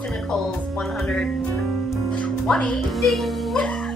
to Nicole's 120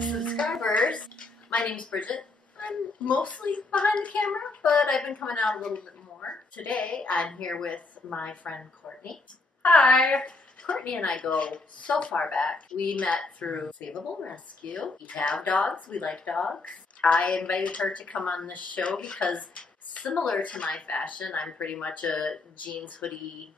subscribers. My name's Brigette. I'm mostly behind the camera, but I've been coming out a little bit more. Today, I'm here with my friend Courtney. Hi. Courtney and I go so far back. We met through Savable Rescue. We have dogs, we like dogs. I invited her to come on the show because, similar to my fashion, I'm pretty much a jeans, hoodie,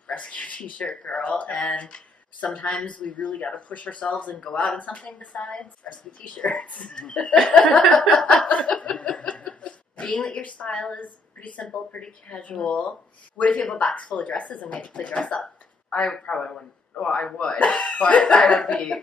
rescue t shirt girl. And sometimes we really got to push ourselves and go out in something besides rescue t shirts. Being that your style is pretty simple, pretty casual, what if you have a box full of dresses and we have to play dress up? I probably wouldn't. Well, I would, but I would be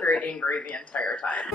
very angry the entire time.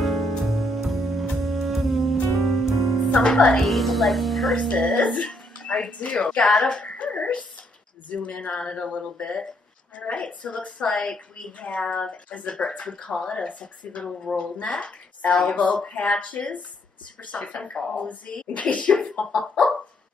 Somebody likes purses I do. got a purse. Zoom in on it a little bit. All right, so it looks like we have, as the Brits would call it, a sexy little roll neck, elbow patches, super soft and cozy. In case you fall.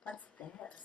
What's this?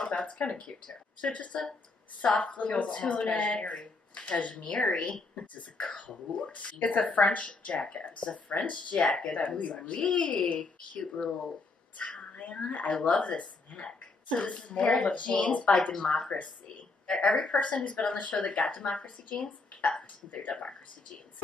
Oh, that's kind of cute too. So just a soft little Feels almost tunic, cashmere-y. cashmere. This is a coat. It's a French jacket. It's a French jacket. That is Wee actually- wee. Cute little tie on it. I love this neck. So this is a More pair of jeans by Democracy. Every person who's been on the show that got Democracy jeans kept their Democracy jeans.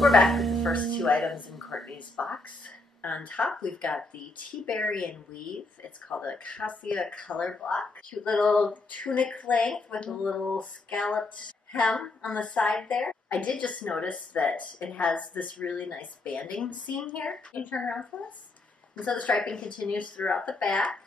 We're back with the first two items in Courtney's box. On top, we've got the Teaberry and Weave. It's called a Cassia Color Block. Cute little tunic length with a little scalloped hem on the side there. I did just notice that it has this really nice banding seam here. Can you turn around for us? And so the striping continues throughout the back.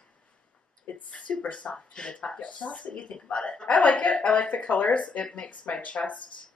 It's super soft to the touch. Yes. Tell us what you think about it. I like it. I like the colors. It makes my chest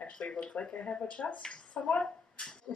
actually look like I have a chest somewhat.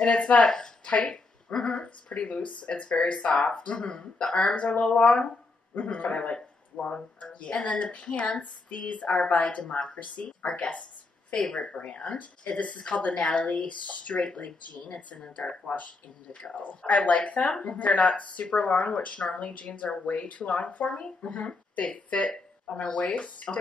And it's not tight. Mm-hmm. It's pretty loose. It's very soft. Mm-hmm. The arms are a little long, Mm-hmm. but I like long arms. And then the pants, these are by Democracy, our guest's favorite brand. This is called the Natalie Straight Leg Jean. It's in a dark wash indigo. I like them. Mhm. They're not super long, which normally jeans are way too long for me. Mm-hmm. They fit on my waist Okay.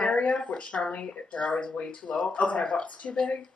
area, which normally they're always way too low because Okay. my butt's too big,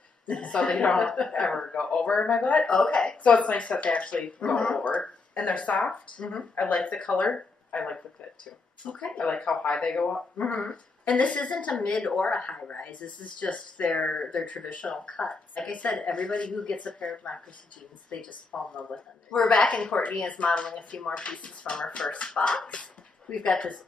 so they don't ever go over my butt. Okay. So it's nice that they actually go Mhm. over, and they're soft. Mhm. I like the color. I like the fit too. Okay. I like how high they go up. Mm-hmm. And this isn't a mid or a high rise. This is just their their traditional cuts. Like I said, everybody who gets a pair of Democracy jeans, they just fall in love with them. We're back, and Courtney is modeling a few more pieces from her first box. We've got this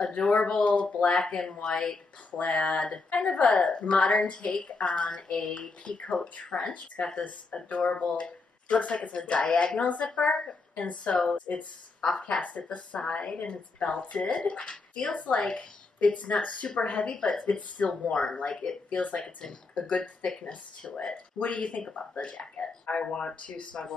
adorable black and white plaid, kind of a modern take on a peacoat trench. It's got this adorable, looks like it's a diagonal zipper, and so it's off cast at the side and it's belted. Feels like it's not super heavy, but it's still warm. Like it feels like it's a, a good thickness to it. What do you think about the jacket? I want to snuggle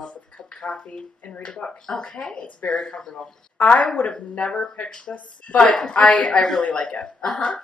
up with a cup of coffee and read a book. Okay. It's very comfortable. I would have never picked this, but I, I really like it. Uh huh.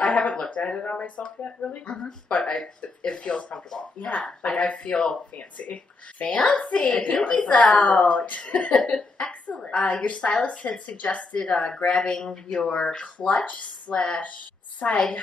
I haven't looked at it on myself yet, really, Mhm. but I it feels comfortable. Yeah. Like I feel fancy. Fancy. I do. Pinkies out. Excellent. Uh, your stylist had suggested uh, grabbing your clutch slash side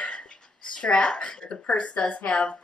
strap. The purse does have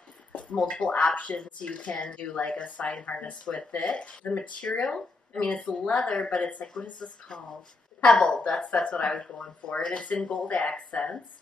multiple options. You can do like a side harness with it. The material, I mean, it's leather, but it's like, what is this called? Pebbled. That's that's what I was going for, and it's in gold accents.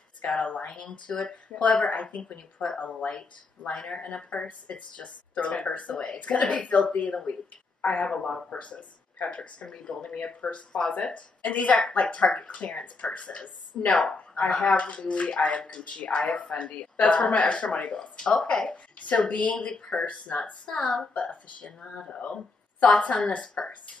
It's got a lining to it. Yeah. However, I think when you put a light liner in a purse, it's just throw the purse away. It's gonna be filthy in a week. I have a lot of purses. Patrick's gonna be building me a purse closet. And these aren't like Target clearance purses. No, I Uh-huh. have Louis, I have Gucci, I have Fendi. That's where my extra money goes. Okay. So being the purse not snob but aficionado, thoughts on this purse?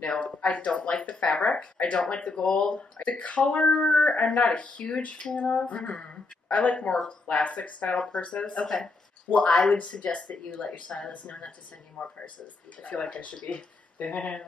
No, I don't like the fabric. I don't like the gold. The color, I'm not a huge fan of. Mm-hmm. I like more classic style purses. Okay. Well, I would suggest that you let your stylist know not to send you more purses. I feel like I should be. Do it.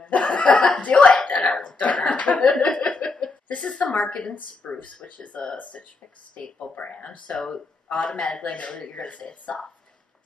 this is the Market and Spruce, which is a Stitch Fix staple brand. So automatically, I know that you're going to say it's soft.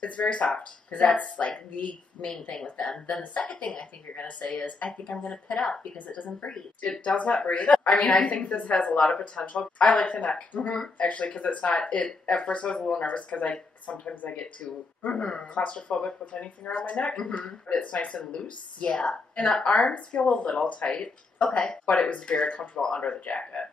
It's very soft. because that's like the main thing with them. Then the second thing I think you're gonna say is, I think I'm gonna pit out because it doesn't breathe. It does not breathe. I mean, I think this has a lot of potential. I like the neck Mm-hmm. actually because it's not. It at first I was a little nervous because I sometimes I get too Mm-hmm. claustrophobic with anything around my neck, Mm-hmm. but it's nice and loose. Yeah. And the arms feel a little tight, Okay. but it was very comfortable under the jacket.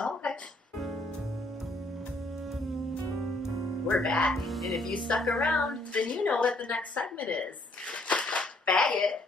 Oh, okay. We're back, and if you stuck around, then you know what the next segment is. Bag it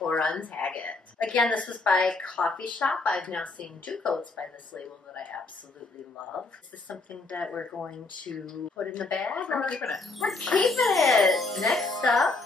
or untag it. Again, this was by Coffee Shop. I've now seen two coats by this label that I absolutely love. Is this something that we're going to put in the bag? I'm Or keeping it. we're keeping it. Next up,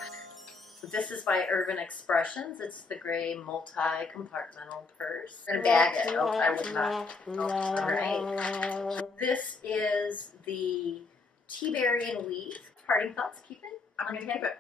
this is by Urban Expressions. It's the gray multi-compartmental purse. We're gonna bag it. Oh, I would not. Oh, all right. This is the Teaberry and weave. Parting thoughts. Keep it. I'm gonna keep it.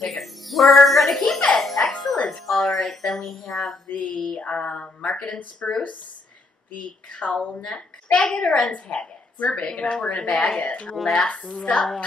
Take it. We're gonna keep it. Excellent. All right. Then we have the um, market and spruce, the cowl neck. Bag it or untag it. We're baking it. We're gonna bag it. Last up,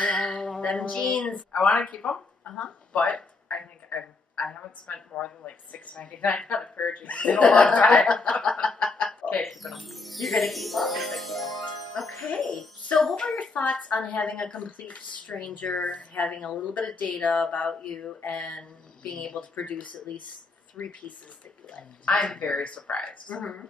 them jeans. I want to keep them, Uh huh. but I think I'm. I haven't spent more than like six ninety nine on a pair of jeans in a long time. okay, keeping them. You're gonna keep up. Okay. So, what were your thoughts on having a complete stranger, having a little bit of data about you, and being able to produce at least three pieces that you like? I'm very surprised Mm-hmm.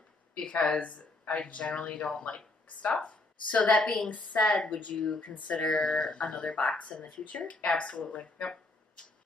because I generally don't like stuff. So, that being said, would you consider another box in the future? Absolutely. Yep.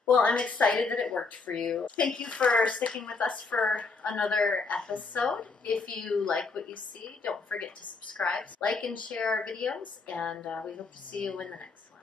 Well, I'm excited that it worked for you. Thank you for sticking with us for another episode. If you like what you see, don't forget to subscribe, like, and share our videos, and uh, we hope to see you in the next one.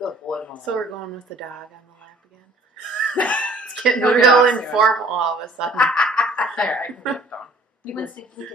Good boy, Mom. So we're going with the dog on the lap again. it's getting No real dogs, informal all of a sudden. There, I can get it down. you want to sneak peek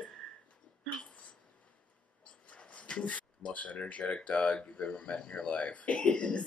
Most energetic dog you've ever met in your life.